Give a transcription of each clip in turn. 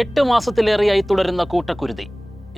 എട്ട് മാസത്തിലേറെയായി തുടരുന്ന കൂട്ടക്കുരുതി.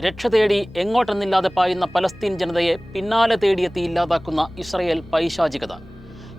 രക്ഷ തേടി എങ്ങോട്ടെന്നില്ലാതെ പായുന്ന പലസ്തീൻ ജനതയെ പിന്നാലെ തേടിയെത്തി ഇല്ലാതാക്കുന്ന ഇസ്രയേൽ പൈശാചികത.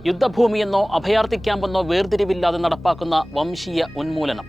യുദ്ധഭൂമിയെന്നോ അഭയാർത്ഥി ക്യാമ്പെന്നോ വേർതിരിവില്ലാതെ നടപ്പാക്കുന്ന വംശീയ ഉന്മൂലനം.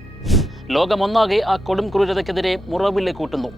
ലോകമൊന്നാകെ ആ കൊടും ക്രൂരതയ്ക്കെതിരെ മുറവിലെ കൂട്ടുന്നു.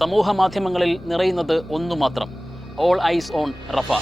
സമൂഹ മാധ്യമങ്ങളിൽ നിറയുന്നത് ഒന്നു മാത്രം ഓൾ ഐസ് ഓൺ റഫ.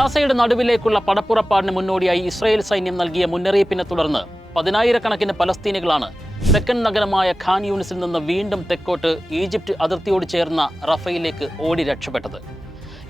ഗാസയുടെ നടുവിലേക്കുള്ള പടപ്പുറപ്പാടിന് മുന്നോടിയായി ഇസ്രായേൽ സൈന്യം നൽകിയ മുന്നറിയിപ്പിനെ തുടർന്ന് പതിനായിരക്കണക്കിന് പലസ്തീനികളാണ് തെക്കൻ നഗരമായ ഖാൻ യൂണിസിൽ നിന്ന് വീണ്ടും തെക്കോട്ട് ഈജിപ്റ്റ് അതിർത്തിയോട് ചേർന്ന റഫയിലേക്ക് ഓടി രക്ഷപ്പെട്ടത്.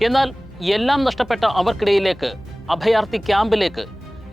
എന്നാൽ എല്ലാം നഷ്ടപ്പെട്ട അവർക്കിടയിലേക്ക് അഭയാർത്ഥി ക്യാമ്പിലേക്ക്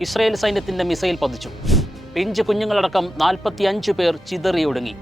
ഇസ്രായേൽ സൈന്യത്തിന്റെ മിസൈൽ പതിച്ചു. പിഞ്ച് കുഞ്ഞുങ്ങളടക്കം നാൽപ്പത്തിയഞ്ച് പേർ ചിതറിയൊടുങ്ങി.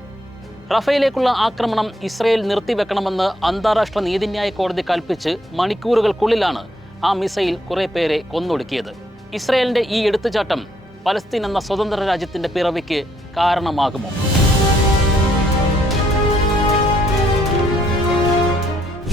റഫയിലേക്കുള്ള ആക്രമണം ഇസ്രായേൽ നിർത്തിവെക്കണമെന്ന് അന്താരാഷ്ട്ര നീതിന്യായ കോടതി കൽപ്പിച്ച് മണിക്കൂറുകൾക്കുള്ളിലാണ് ആ മിസൈൽ കുറെ പേരെ കൊന്നൊടുക്കിയത്. ഇസ്രയേലിന്റെ ഈ എടുത്തുചാട്ടം പലസ്തീൻ എന്ന സ്വതന്ത്ര രാജ്യത്തിന്റെ പിറവിക്ക് കാരണമാകുമോ?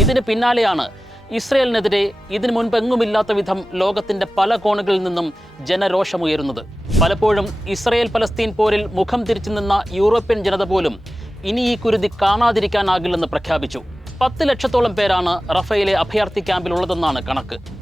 ഇതിന് പിന്നാലെയാണ് ഇസ്രയേലിനെതിരെ ഇതിനു മുൻപ് എങ്ങുമില്ലാത്ത വിധം ലോകത്തിന്റെ പല കോണുകളിൽ നിന്നും ജനരോഷമുയരുന്നത്. പലപ്പോഴും ഇസ്രയേൽ പലസ്തീൻ പോരിൽ മുഖം തിരിച്ചു നിന്ന യൂറോപ്യൻ ജനത പോലും ഇനി ഈ കുരുതി കാണാതിരിക്കാനാകില്ലെന്ന് പ്രഖ്യാപിച്ചു. പത്ത് ലക്ഷത്തോളം പേരാണ് റഫയിലെ അഭയാർത്ഥി ക്യാമ്പിലുള്ളതെന്നാണ് കണക്ക്.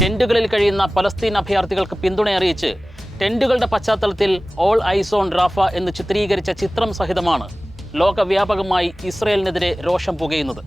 ടെന്റുകളിൽ കഴിയുന്ന പലസ്തീൻ അഭയാർത്ഥികൾക്ക് പിന്തുണ അറിയിച്ച് ടെന്റുകളുടെ പശ്ചാത്തലത്തിൽ ഓൾ ഐസോൺ റാഫ എന്ന് ചിത്രീകരിച്ച ചിത്രം സഹിതമാണ് ലോകവ്യാപകമായി ഇസ്രയേലിനെതിരെ രോഷം പുകയുന്നത്.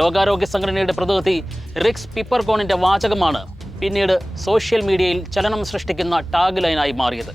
ലോകാരോഗ്യ സംഘടനയുടെ പ്രതിനിധി റിക്സ് പിപ്പർകോണിന്റെ വാചകമാണ് പിന്നീട് സോഷ്യൽ മീഡിയയിൽ ചലനം സൃഷ്ടിക്കുന്ന ടാഗ് ലൈനായി മാറിയത്.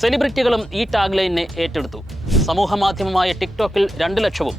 സെലിബ്രിറ്റികളും ഈ ടാഗ് ലൈനിനെ ഏറ്റെടുത്തു. സമൂഹമാധ്യമമായ ടിക്ടോക്കിൽ രണ്ട് ലക്ഷവും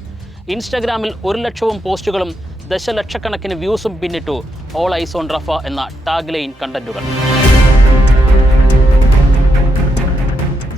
ഇൻസ്റ്റഗ്രാമിൽ ഒരു ലക്ഷവും പോസ്റ്റുകളും ദശലക്ഷക്കണക്കിന് വ്യൂസും പിന്നിട്ടു ഓൾ ഐസ് ഓൺ റഫ എന്ന ടാഗ് ലൈൻ കണ്ടന്റുകൾ.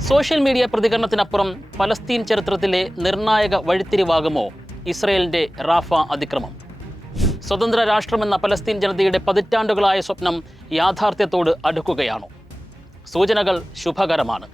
സോഷ്യൽ മീഡിയ പ്രതികരണത്തിനപ്പുറം പലസ്തീൻ ചരിത്രത്തിലെ നിർണായക വഴിത്തിരിവാകുമോ ഇസ്രയേലിന്റെ റാഫ അതിക്രമം? സ്വതന്ത്ര രാഷ്ട്രമെന്ന പലസ്തീൻ ജനതയുടെ പതിറ്റാണ്ടുകളായ സ്വപ്നം യാഥാർത്ഥ്യത്തോട് അടുക്കുകയാണോ? സൂചനകൾ ശുഭകരമാണ്.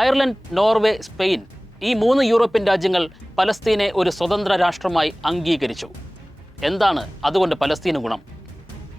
അയർലൻഡ് നോർവേ സ്പെയിൻ ഈ മൂന്ന് യൂറോപ്യൻ രാജ്യങ്ങൾ പലസ്തീനെ ഒരു സ്വതന്ത്ര രാഷ്ട്രമായി അംഗീകരിച്ചു. എന്താണ് അതുകൊണ്ട് പലസ്തീന് ഗുണം?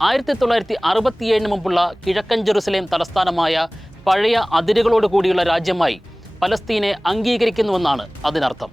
ആയിരത്തി തൊള്ളായിരത്തി അറുപത്തിയേഴിന് മുമ്പുള്ള കിഴക്കൻ ജെറുസലേം തലസ്ഥാനമായ പഴയ അതിരുകളോട് കൂടിയുള്ള രാജ്യമായി പലസ്തീനെ അംഗീകരിക്കുന്നുവെന്നാണ് അതിനർത്ഥം.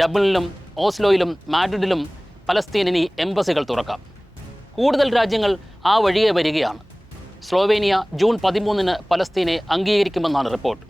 ഡബ്ലിനിലും ഓസ്ലോയിലും മാഡ്രിഡിലും പലസ്തീനിനി എംബസികൾ തുറക്കാം. കൂടുതൽ രാജ്യങ്ങൾ ആ വഴിയെ വരികയാണ്. സ്ലോവേനിയ ജൂൺ പതിമൂന്നിന് പലസ്തീനെ അംഗീകരിക്കുമെന്നാണ് റിപ്പോർട്ട്.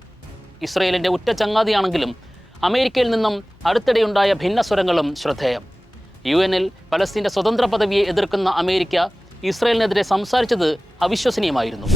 ഇസ്രയേലിന്റെ ഉറ്റ ചങ്ങാതിയാണെങ്കിലും അമേരിക്കയിൽ നിന്നും അടുത്തിടെയുണ്ടായ ഭിന്നസ്വരങ്ങളും ശ്രദ്ധേയം. യു എനിൽ പലസ്തീന്റെ സ്വതന്ത്ര പദവിയെ എതിർക്കുന്ന അമേരിക്ക ഇസ്രയേലിനെതിരെ സംസാരിച്ചത് അവിശ്വസനീയമായിരുന്നു.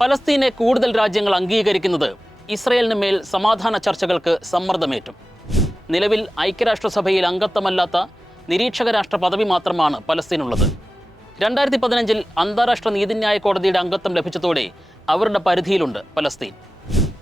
പലസ്തീനെ കൂടുതൽ രാജ്യങ്ങൾ അംഗീകരിക്കുന്നത് ഇസ്രയേലിന് മേൽ സമാധാന ചർച്ചകൾക്ക് സമ്മർദ്ദമേറ്റും. നിലവിൽ ഐക്യരാഷ്ട്രസഭയിൽ അംഗത്വമല്ലാത്ത നിരീക്ഷക രാഷ്ട്ര പദവി മാത്രമാണ് പലസ്തീനുള്ളത്. രണ്ടായിരത്തി പതിനഞ്ചിൽ അന്താരാഷ്ട്ര നീതിന്യായ കോടതിയുടെ അംഗത്വം ലഭിച്ചതോടെ അവരുടെ പരിധിയിലുണ്ട് പലസ്തീൻ.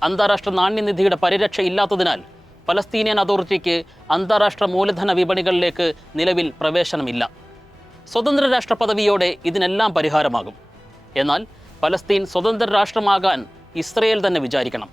അന്താരാഷ്ട്ര നാണ്യനിധിയുടെ പരിരക്ഷ ഇല്ലാത്തതിനാൽ പലസ്തീനിയൻ അതോറിറ്റിക്ക് അന്താരാഷ്ട്ര മൂലധന വിപണികളിലേക്ക് നിലവിൽ പ്രവേശനമില്ല. സ്വതന്ത്ര രാഷ്ട്ര പദവിയോടെ ഇതിനെല്ലാം പരിഹാരമാകും. എന്നാൽ പലസ്തീൻ സ്വതന്ത്ര രാഷ്ട്രമാകാൻ ഇസ്രയേൽ തന്നെ വിചാരിക്കണം.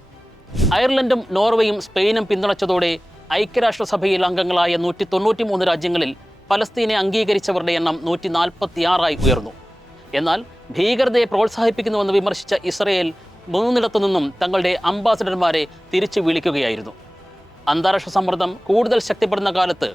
അയർലൻഡും നോർവേയും സ്പെയിനും പിന്തുണച്ചതോടെ ഐക്യരാഷ്ട്രസഭയിൽ അംഗങ്ങളായ നൂറ്റി തൊണ്ണൂറ്റി മൂന്ന് രാജ്യങ്ങളിൽ പലസ്തീനെ അംഗീകരിച്ചവരുടെ എണ്ണം നൂറ്റി നാൽപ്പത്തിയാറായി ഉയർന്നു. എന്നാൽ ഭീകരതയെ പ്രോത്സാഹിപ്പിക്കുന്നുവെന്ന് വിമർശിച്ച ഇസ്രയേൽ മൂന്നിടത്തു നിന്നും തങ്ങളുടെ അംബാസഡർമാരെ തിരിച്ചു വിളിക്കുകയായിരുന്നു. അന്താരാഷ്ട്ര സമ്മർദ്ദം കൂടുതൽ ശക്തിപ്പെടുന്ന കാലത്ത്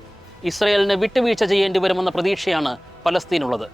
ഇസ്രയേലിന് വിട്ടുവീഴ്ച ചെയ്യേണ്ടി വരുമെന്ന പ്രതീക്ഷയാണ് പലസ്തീനുള്ളത്.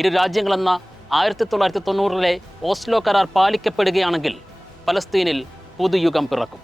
ഇരു രാജ്യങ്ങളെന്ന ആയിരത്തി തൊള്ളായിരത്തി തൊണ്ണൂറിലെ ഓസ്ലോ കരാർ പാലിക്കപ്പെടുകയാണെങ്കിൽ പലസ്തീനിൽ പുതുയുഗം പിറക്കും.